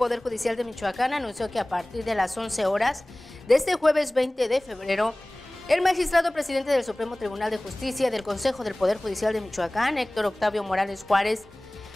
Poder Judicial de Michoacán anunció que a partir de las 11 horas de este jueves 20 de febrero, el magistrado presidente del Supremo Tribunal de Justicia del Consejo del Poder Judicial de Michoacán, Héctor Octavio Morales Juárez,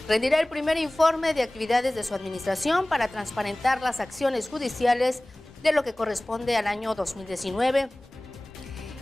rendirá el primer informe de actividades de su administración para transparentar las acciones judiciales de lo que corresponde al año 2019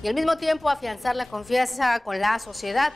y al mismo tiempo afianzar la confianza con la sociedad.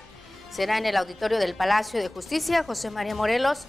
Será en el auditorio del Palacio de Justicia José María Morelos,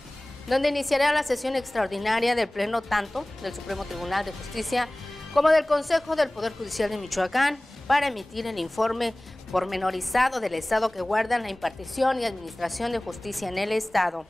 donde iniciará la sesión extraordinaria del Pleno tanto del Supremo Tribunal de Justicia como del Consejo del Poder Judicial de Michoacán para emitir el informe pormenorizado del Estado que guarda la impartición y administración de justicia en el Estado.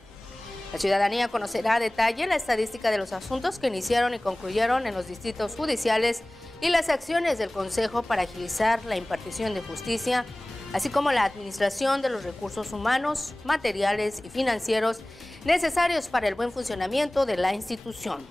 La ciudadanía conocerá a detalle la estadística de los asuntos que iniciaron y concluyeron en los distritos judiciales y las acciones del Consejo para agilizar la impartición de justicia, así como la administración de los recursos humanos, materiales y financieros necesarios para el buen funcionamiento de la institución.